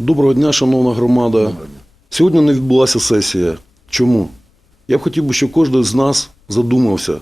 Доброго дня, шановна громада. Сьогодні не відбулася сесія. Чому? Я б хотів би, щоб кожен з нас задумався.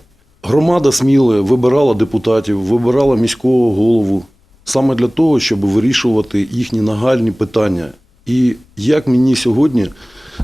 Громада Сміле вибирала депутатів, вибирала міського голову саме для того, щоб вирішувати їхні нагальні питання. І як мені сьогодні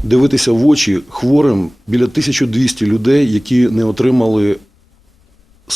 дивитися в очі хворим біля 1200 людей, які не отримали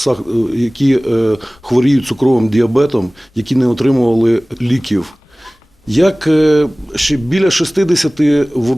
е, які е, хворіють цукровим діабетом, які не отримували ліків. Як е, ще біля 60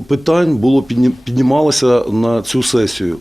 питань було підні- піднімалося на цю сесію,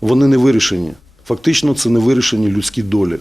вони не вирішені. Фактично, це не вирішені людські долі.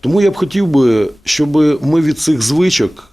Тому я б хотів би, щоб ми від цих звичок,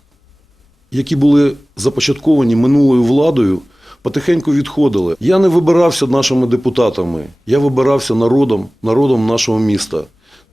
які були започатковані минулою владою, потихеньку відходили. Я не вибирався нашими депутатами, я вибирався народом, народом нашого міста.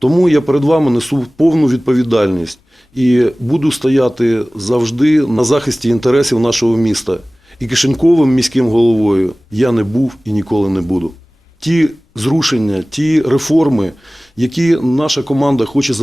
Тому я перед вами несу повну відповідальність і буду стояти завжди на захисті інтересів нашого міста. І кишеньковим міським головою я не був і ніколи не буду. Ті зрушення, ті реформи, які наша команда хоче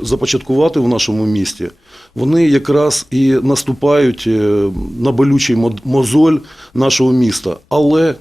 започаткувати в нашому місті, вони якраз і наступають е, на болючий мо- мозоль нашого міста. Але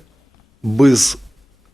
без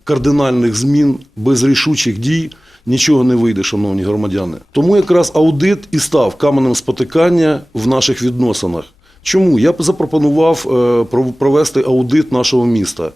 кардинальних змін, без рішучих дій нічого не вийде, шановні громадяни. Тому якраз аудит і став каменем спотикання в наших відносинах. Чому? Я б запропонував е, провести аудит нашого міста.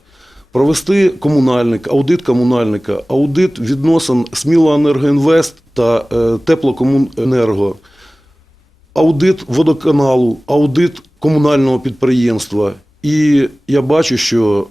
Провести комунальник, аудит комунальника, аудит відносин Смілоенергоінвест та е, Теплокомуненерго, аудит водоканалу, аудит комунального підприємства. І я бачу, що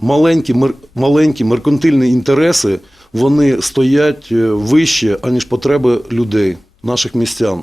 маленькі, маленькі меркантильні інтереси вони стоять е, вище, аніж потреби людей, наших містян.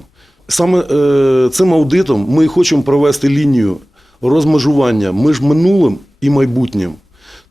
Саме е, цим аудитом ми хочемо провести лінію розмежування між минулим і майбутнім.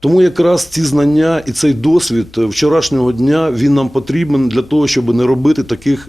Тому якраз ці знання і цей досвід е, вчорашнього дня він нам потрібен для того, щоб не робити таких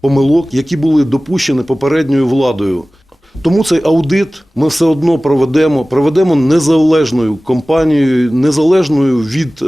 помилок, які були допущені попередньою владою. Тому цей аудит ми все одно проведемо, проведемо незалежною компанією, незалежною від е,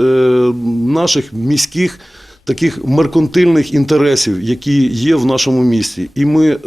наших міських таких меркантильних інтересів, які є в нашому місті. І ми е,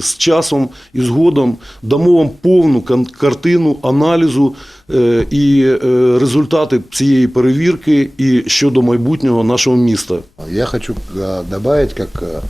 з часом і згодом дамо вам повну картину аналізу е, і е, результати цієї перевірки і щодо майбутнього нашого міста. Я хочу э, добавить, как э,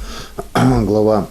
глава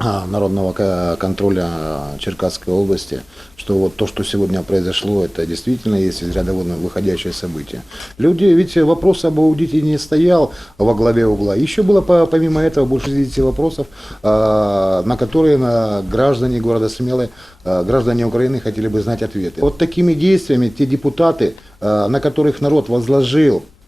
народного ко- контроля а, Черкасской области, что вот то, что сегодня произошло, это действительно есть из ряда вон выходящее событие. Люди, ведь вопрос об аудите не стоял во главе угла. Еще было по- помимо этого больше 60 вопросов, а, на которые граждане города Смелы, а, граждане Украины хотели бы знать ответы. Вот такими действиями те депутаты, а, на которых народ возложил,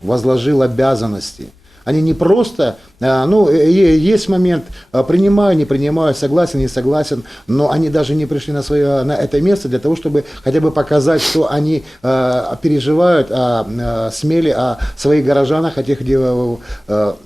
возложил обязанности, они не просто, а, ну, э, есть момент, а, принимаю, не принимаю, согласен, не согласен, но они даже не пришли на, свое, на это место для того, чтобы хотя бы показать, что они а, переживают о, смеле о своих горожанах, о тех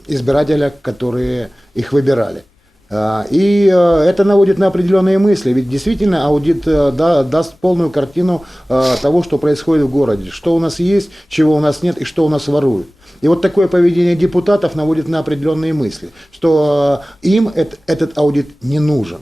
избирателях, которые их выбирали. А, И э, это наводит на определенные мысли, ведь действительно аудит э, да- даст полную картину э, того, что происходит в городе, что у нас есть, чего у нас нет и что у нас воруют. И вот такое поведение депутатов наводит на определенные мысли, что им эт- этот аудит не нужен.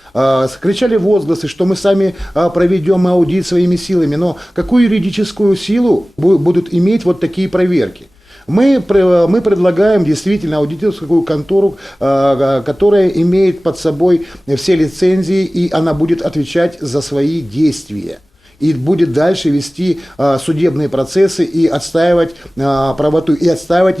А, Кричали возгласы, что мы сами а, проведем аудит своими силами, но какую юридическую силу бу- будут иметь вот такие проверки? Мы, мы предлагаем действительно аудиторскую контору, а, которая имеет под собой все лицензии, и она будет отвечать за свои действия. И будет дальше вести а, судебные процессы и отстаивать а, правоту, и отстаивать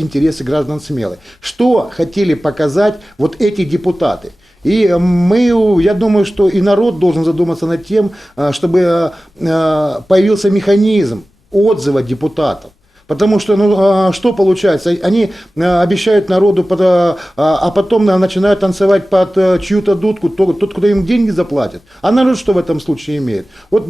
интересы граждан Смелы. Что хотели показать вот эти депутаты? И мы, я думаю, что и народ должен задуматься над тем, чтобы появился механизм отзыва депутатов. Потому что, ну, а, что получается? Они а, обещают народу, под, а, а потом а, начинают танцевать под а, чью-то дудку, тот, тот, кто им деньги заплатит. А народ что в этом случае имеет? Вот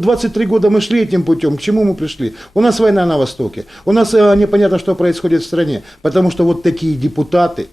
23 года мы шли этим путем, к чему мы пришли? У нас война на Востоке, у нас а, непонятно, что происходит в стране, потому что вот такие депутаты,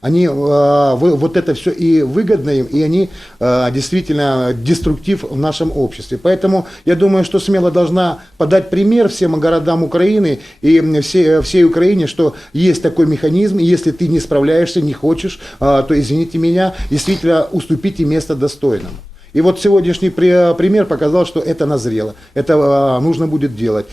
они э, вот это все и выгодно им, и они э, действительно деструктив в нашем обществе. Поэтому я думаю, что смело должна подать пример всем городам Украины и всей, всей Украине, что есть такой механизм, и если ты не справляешься, не хочешь, э, то извините меня, действительно уступите место достойному. И вот сегодняшний при- пример показал, что это назрело, это а, нужно будет делать.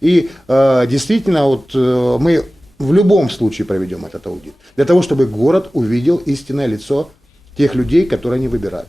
И а, действительно, вот э, мы в любом случае проведем этот аудит, для того, чтобы город увидел истинное лицо тех людей, которые они выбирают.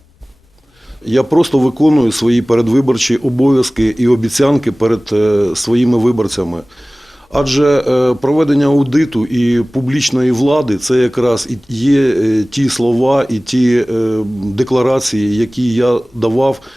Я просто виконую свої передвиборчі обов'язки і обіцянки перед е, своїми виборцями. Адже е, проведення аудиту і публічної влади це якраз і є е, ті слова і ті е, декларації, які я давав е,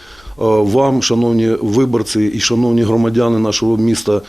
вам, шановні виборці і шановні громадяни нашого міста,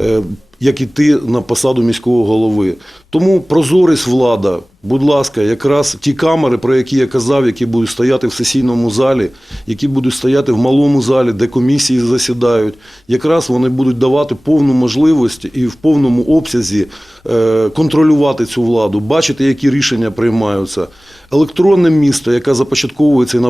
е, як іти на посаду міського голови. Тому прозорість влада, будь ласка, якраз ті камери, про які я казав, які будуть стояти в сесійному залі, які будуть стояти в малому залі, де комісії засідають, якраз вони будуть давати повну можливість і в повному обсязі е, контролювати цю владу, бачити, які рішення приймаються. Електронне місто, яке започатковується і на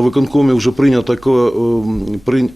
виконкомі вже прийнято е,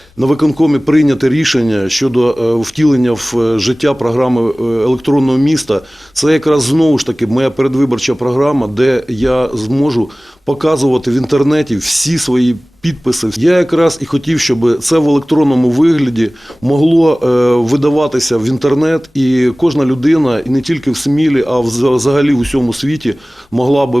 на виконкомі прийняти рішення щодо е, втілення в е, життя програми е, електронного міста. Це якраз знову ж таки моя передвиборча програма, де я зможу показувати в інтернеті всі свої підписи. Я якраз і хотів, щоб це в електронному вигляді могло е, видаватися в інтернет, і кожна людина, і не тільки в Смілі, а взагалі в усьому світі могла би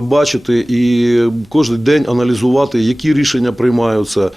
бачити і кожен день аналізувати, які рішення приймаються,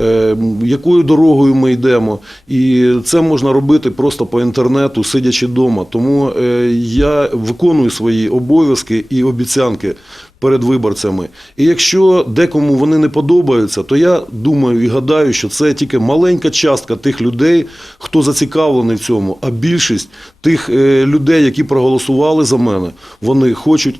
е, якою дорогою ми йдемо. І це можна робити просто по інтернету, сидячи вдома. Тому е, я виконую свої обов'язки і обіцянки перед виборцями. І якщо декому вони не подобаються, то я думаю і гадаю, що це тільки маленька частка тих людей, хто зацікавлений в цьому. А більшість тих е, людей, які проголосували за мене, вони хочуть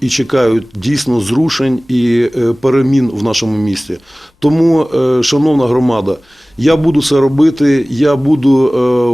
і чекають дійсно зрушень і е, перемін в нашому місті. Тому, е, шановна громада, я буду це робити, я буду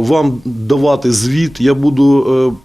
вам давати звіт, я буду.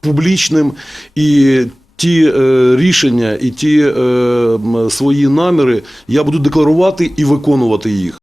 публічним і ті е, рішення і ті е, свої наміри я буду декларувати і виконувати їх.